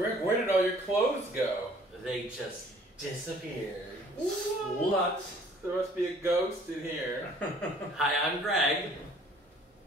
Greg, where did all your clothes go? They just disappeared. What? There must be a ghost in here. Hi, I'm Greg.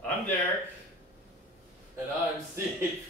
I'm Derek. And I'm Steve.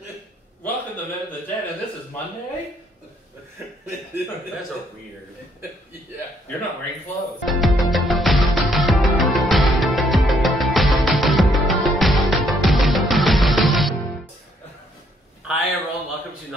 Welcome to Men of the Den, and this is Monday. That's guys are weird. yeah. You're not wearing clothes.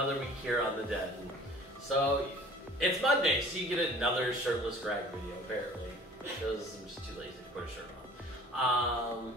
Another week here on the Den. So, it's Monday, so you get another shirtless Greg video, apparently. Because I'm just too lazy to put a shirt on. Um,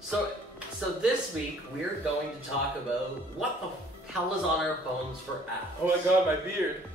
so, so this week, we're going to talk about what the hell is on our phones for apps. Oh my god, my beard.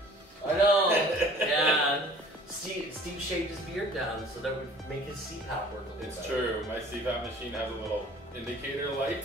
I know. yeah. Steve, Steve shaved his beard down so that would make his CPAP work a little It's better. true. My CPAP machine has a little indicator light,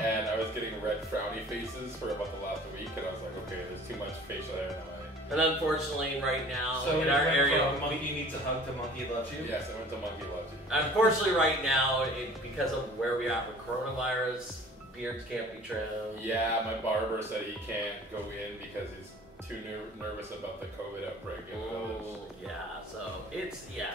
and I was getting red frowny faces for about the last week, and I was like, okay, there's too much facial hair in my. And unfortunately, right now So in our went area, from monkey needs a hug to monkey loves you. Yes, I went to Monkey Love You. unfortunately, right now, it, because of where we are with coronavirus, beards can't be trimmed. Yeah, my barber said he can't go in because he's too ner- nervous about the COVID outbreak in the yeah, so it's yeah,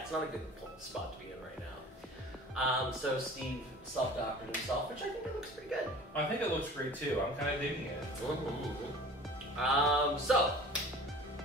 it's not a good spot to be in right now. Um, so Steve self-doctored himself, which I think it looks pretty good. I think it looks great too. I'm kind of digging it. Um, so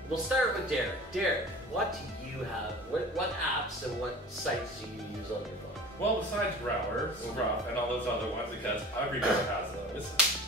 we'll start with Derek. Derek, what do you have? What, what apps and what sites do you use on your phone? Well, besides Growlr, Scruff, and all those other ones, because everybody has those.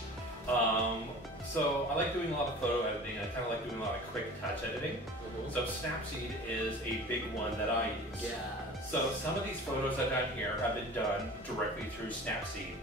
Um, so I like doing a lot of photo editing. I kind of like doing a lot of quick touch editing. Mhm. So Snapseed is a big one that I use. Yeah. So some of these photos I've done here have been done directly through Snapseed.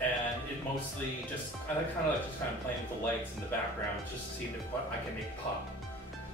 And it mostly just, I kind of like just kind of playing with the lights in the background just to see what I can make pop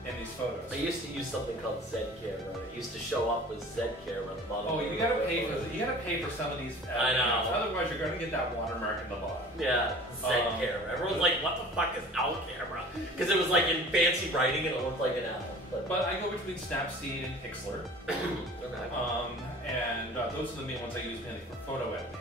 in these photos. I used to use something called Z Camera. It used to show up with Z Camera at the bottom. Oh, you gotta pay for you gotta pay for some of these. I know. Otherwise, you're gonna get that watermark in the bottom. Yeah, Z Um, Camera. Everyone's like, what the fuck is Owl Camera? Because it was like in fancy writing and it looked like an owl. But, But I go between Snapseed and Pixlr, okay. um, and uh, those are the main ones I use mainly for photo editing.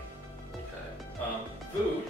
Okay. Um, food,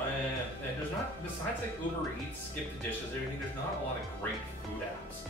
uh, and there's not besides like Uber Eats, Skip the Dishes. There's not a lot of great food apps.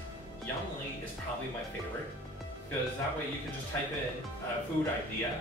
Yummly is probably my favorite because that way you can just type in a food idea,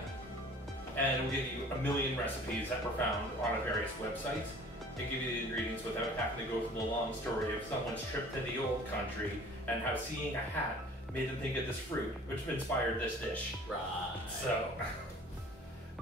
and it will give you a million recipes that were found on various websites. They give you the ingredients without having to go through the long story of someone's trip to the old country and how seeing a hat made them think of this fruit, which inspired this dish. Right. So,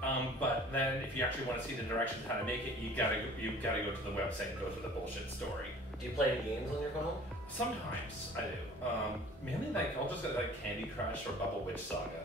um, but then if you actually want to see the directions how to make it, you gotta you gotta go to the website and go through the bullshit story. Do you play any games on your phone? Sometimes I do. Um, mainly like I'll just get like Candy Crush or Bubble Witch Saga.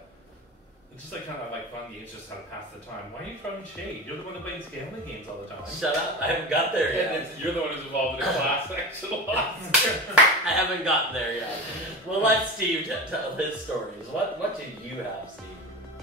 It's just like kind of like fun games, just how to pass the time. Why are you throwing shade? You're the one that plays gambling games all the time. Shut up. I haven't got there yet. it's, you're the one who's involved in the class action lawsuit. I haven't gotten there yet. Well, let Steve t- tell his stories. What What do you have, Steve?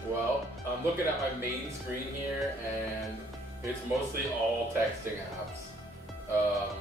Well, I'm looking at my main screen here, and it's mostly all texting apps. Um,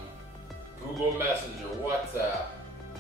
Google Messenger, WhatsApp,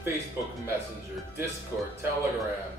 Facebook Messenger, Discord, Telegram.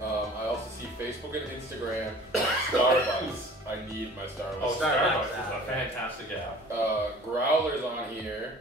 Um, I also see Facebook and Instagram, Starbucks. I need my Starbucks. Oh, Starbucks Starbucks is a fantastic app. uh, Growlr's on here,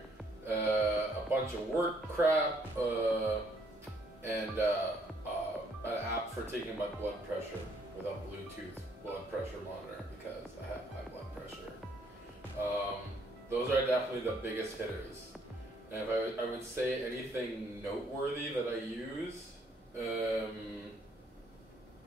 uh, a bunch of work crap, uh, and uh, uh, an app for taking my blood pressure with a Bluetooth blood pressure monitor because I have high blood pressure. Um, those are definitely the biggest hitters. And if I, would- I would say anything noteworthy that I use, um,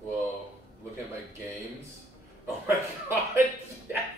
well, looking at my games. Oh my god, yes!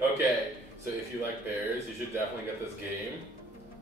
Okay, so if you like bears, you should definitely get this game.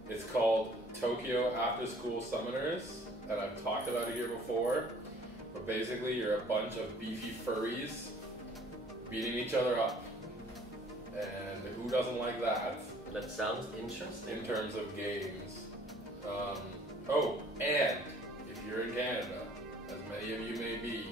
It's called Tokyo After School Summoners, and I've talked about it here before. But basically, you're a bunch of beefy furries beating each other up. And who doesn't like that? That sounds interesting. in terms of games. Um, oh, and if you're in Canada, as many of you may be,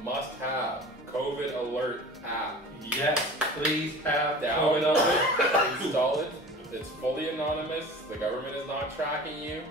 must have COVID Alert app. Yes, please have Download COVID it, install it. It's fully anonymous. The government is not tracking you.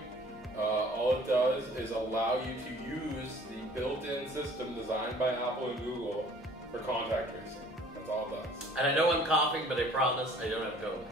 Uh, all it does is allow you to use the built-in system designed by Apple and Google for contact tracing. That's all it does. And I know I'm coughing, but I promise I don't have COVID.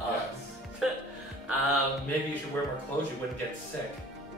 Uh, Um, Maybe you should wear more clothes. You wouldn't get sick.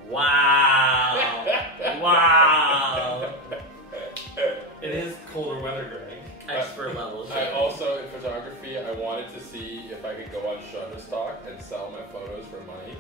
wow. wow. It is colder weather, Greg. Expert level. I also, in photography, I wanted to see if I could go on Shutterstock and sell my photos for money.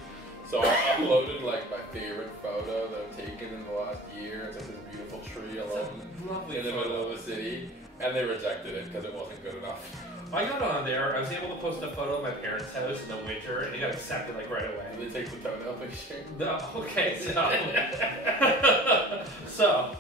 So I uploaded like my favorite photo that I've taken in the last year. It's like this beautiful tree alone lovely in the middle of the city, and they rejected it because it wasn't good enough. I got on there. I was able to post a photo of my parents' house in the winter, and it got accepted like right away. Did they take the toenail picture? No, okay, so so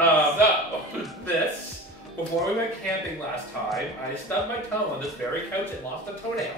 um, so, this before we went camping last time, I stubbed my toe on this very couch and lost a toenail.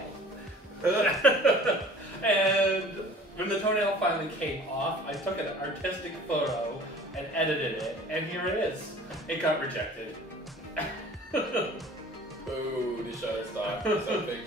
and when the toenail finally came off, I took an artistic photo and edited it, and here it is. It got rejected. Ooh, the Shutterstock. so picky.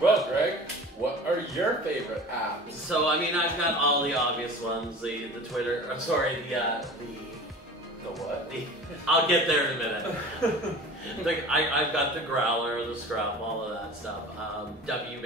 Well, Greg, what are your favorite apps? So I mean, I've got all the obvious ones. The the Twitter. I'm sorry. The uh, the The what? the. I'll get there in a minute. like I I've got the Growlr, the Scruff, all of that stuff. Um, W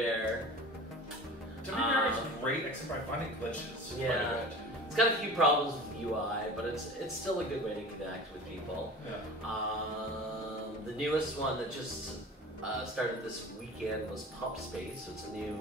great, except I find it glitches. Yeah. bit. It's got a few problems with UI, but it's it's still a good way to connect with people. Yeah. Um, the newest one that just uh, started this weekend was Pup Space. It's a new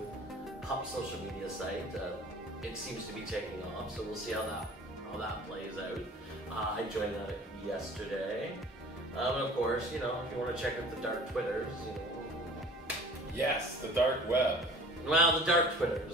pup social media site. Uh, it seems to be taking off, so we'll see how that how that plays out. Uh, I joined that yesterday. Um, and of course, you know, if you want to check out the dark Twitters, you know, Yes, the dark web. well, the dark Twitters.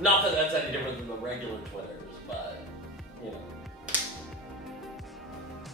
Not that that's any different than the regular Twitters, but you know.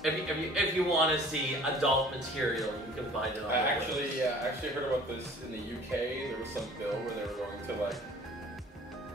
If you, if you, if you want to see adult material, you can find it on I actually, yeah, I actually heard about this in the UK. There was some bill where they were going to like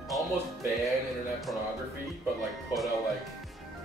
almost ban internet pornography, but like put a like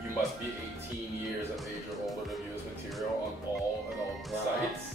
you must be 18 years of age or older to view this material on all adult Wow. sites.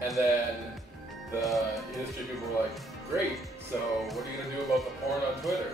And then the industry people were like, great. So what are you gonna do about the porn on Twitter?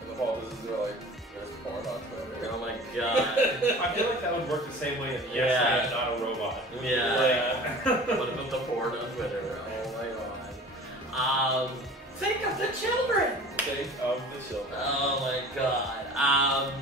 And the politicians were like, there's porn on Twitter. Oh my god. I feel like that would work the same way if yes, Yeah. I am not a robot. Yeah. Like, what about the porn on Twitter? Oh my god. Um, think of the children. Think of the children. Oh my god. Um,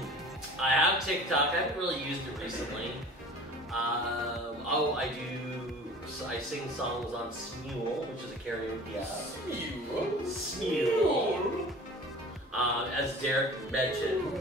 I have TikTok. I haven't really used it recently. Um, oh, I do. I sing songs on Smule, which is a karaoke app. You. Smule. Um, as Derek mentioned,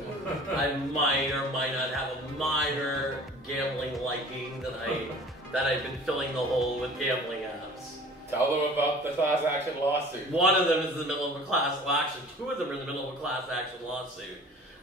I might or might not have a minor gambling liking that I that I've been filling the hole with gambling apps. Tell them about the class action lawsuit. One of them is in the middle of a class. Well, actually, two of them are in the middle of a class action lawsuit.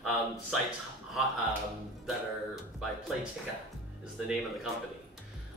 Um, sites um, that are by Playtika is the name of the company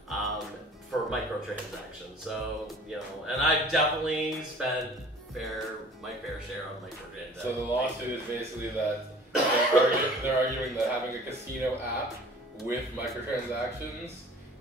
um, for microtransactions. So you know, and I've definitely spent fair my fair share on microtransactions. So the lawsuit is basically that they're, argu- they're arguing that having a casino app with microtransactions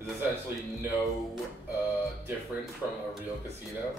is essentially no uh, different from a real casino.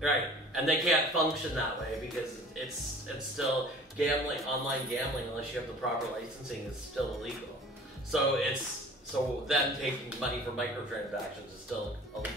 Right, and they can't function that way because it's it's still gambling, online gambling, unless you have the proper licensing, is still illegal. So it's so them taking money from microtransactions is still illegal.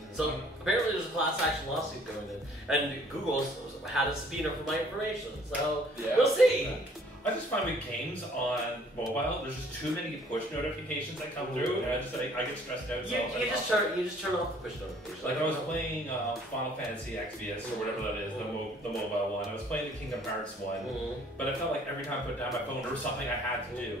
So apparently there's a class action lawsuit going in, and Google had a subpoena for my information. So Yeah. we'll see. I just find with games on mobile, there's just too many push notifications that come through, and I just like I get stressed out. You, you just stop. turn you just turn off the push notifications. Like I was playing uh, Final Fantasy XVS or whatever that is, the, mo- the mobile I was playing the Kingdom Hearts one, Mhm. but I felt like every time I put down my phone, there was something I had to do.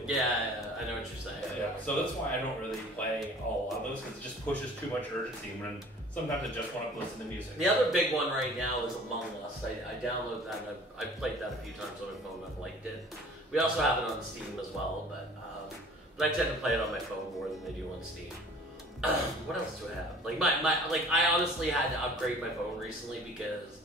Yeah, I know what you're saying. Yeah, so that's why I don't really play a lot of those because it just pushes too much urgency when sometimes I just want to listen to music. The other big one right now is Among Us. I, I downloaded that and I've, I've played that a few times on my phone. I've liked it. We also have it on Steam as well, but um, but I tend to play it on my phone more than I do on Steam. what else do I have? Like my, my like I honestly had to upgrade my phone recently because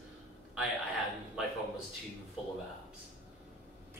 I, I had my phone was too full of apps.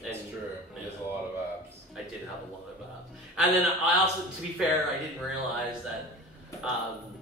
That's And- true. There's a lot of apps. I did have a lot of apps. And then I also, to be fair, I didn't realize that um,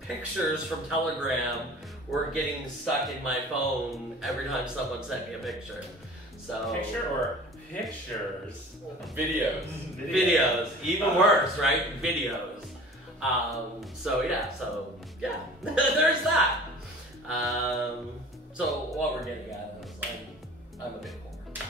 pictures from Telegram were getting stuck in my phone every time someone sent me a picture. So Picture or pictures? Videos. videos, even worse, right? Videos. Um, so yeah, so yeah, there's that. Um, So what we're getting at is I'm, I'm a big whore.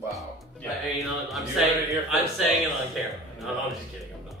Wow. Yeah. I, you know, I'm You saying it here I'm first, saying it on camera. No, no, I'm just kidding. I'm not.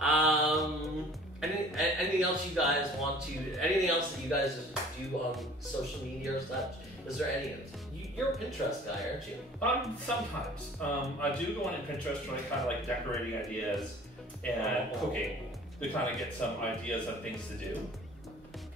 Um, any, anything else you guys want to? Anything else that you guys do on social media or such? Is there any? You, you're a Pinterest guy, aren't you? Um, sometimes. Um, I do go on Pinterest trying kind of like decorating ideas and Oh. cooking to kind of get some ideas of things to do.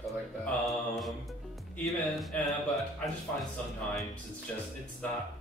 I like that. Um, even, uh, but I just find sometimes it's just it's not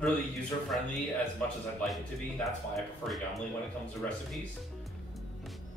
really user friendly as much as I'd like it to be. That's why I prefer Yummly when it comes to recipes.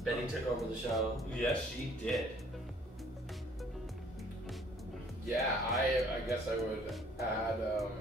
Betty took over the show. Yes, she did. Yeah, I I guess I would add. Um,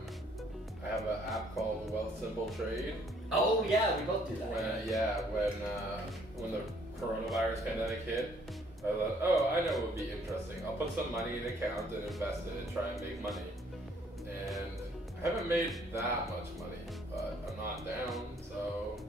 I have an app called Wealthsimple Trade. Oh yeah, we both do that. When yeah, when uh, when the coronavirus pandemic hit, I thought, oh, I know put some money in an account and invest it and try and make money. And I haven't made that much money, but I'm not down. So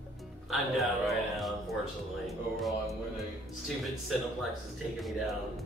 I'm down right now, unfortunately. overall, I'm winning. Stupid Cineplex is taking me down.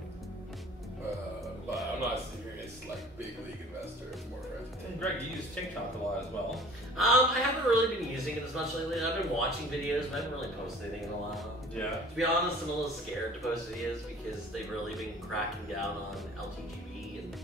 Uh, but I'm not a serious like big league investor. It's more for And. Greg, you use TikTok a lot as well. Um, I haven't really been using it as much lately. I've been watching videos, but I haven't really posted anything in a while. Yeah. To be honest, I'm a little scared to post videos because they've really been cracking down on LTGB and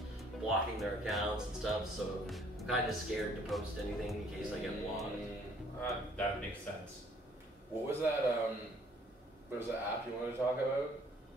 blocking their accounts and stuff. So I'm kind of scared to post anything in case I get blocked. Mm, Uh, that makes sense. What was that? Um, what was the app you wanted to talk about?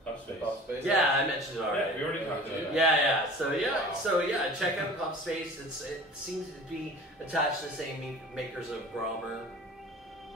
Upspace. Upspace? Yeah, I mentioned it Yeah, already. we already talked about you? that. Yeah, yeah. So yeah, Wow. so yeah. Check out Pup Space. It's it seems to be attached to the same makers of Grommr,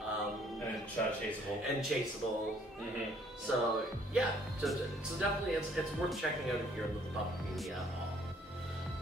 um, And chaseable. and Chaseable. Mm-hmm. So yeah, so, so definitely it's, it's worth checking out if you're in the Puppet Media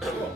at all.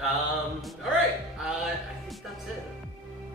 um, all right, uh, I think that's it.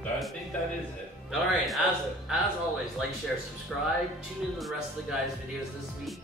I think that is it. All right, as as always, like, share, subscribe. Tune into the rest of the guys' videos this week,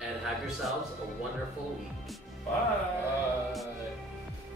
and have yourselves a wonderful week. Bye. Uh,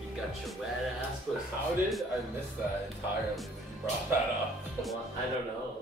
You got your wet ass pussy. how did I miss that entirely? That you brought that up. Well, I don't know.